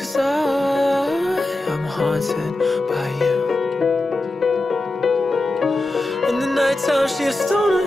Cause I am haunted by you. In the nighttime she is stoner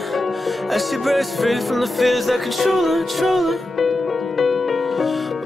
As she breaks free from the fears that control her, control her.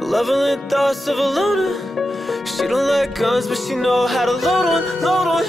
Malevolent thoughts of a loner. She don't like guns but she know how to load one, load one,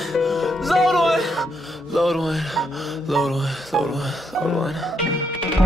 load one Load one, load one, load one, load one, load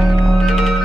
one.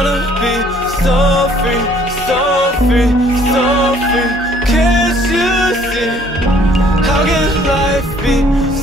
Tryna be so free, so free, so free. Can't you see? How can life be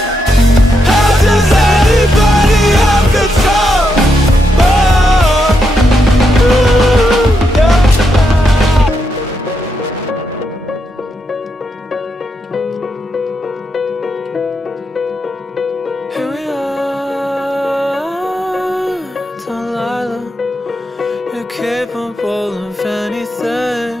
capable of anything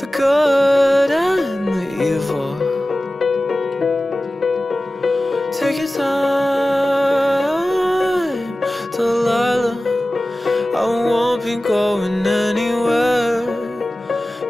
The good and the evil. Take your time, Delilah. I won't be going anywhere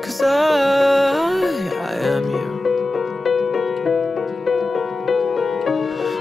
Cause I, I am you.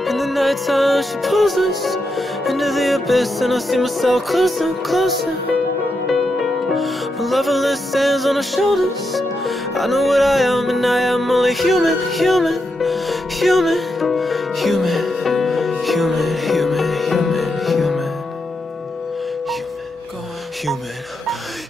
In the nighttime she pulls us into the abyss And I see myself closer, closer loverless sands on our shoulders I know what I am and I am only human, human Human, human, human, human, human Human, human, human,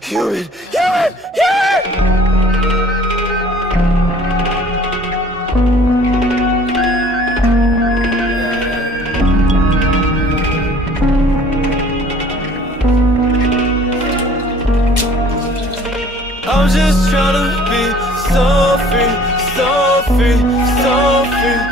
human, human, human tryna be so free, so free, so free.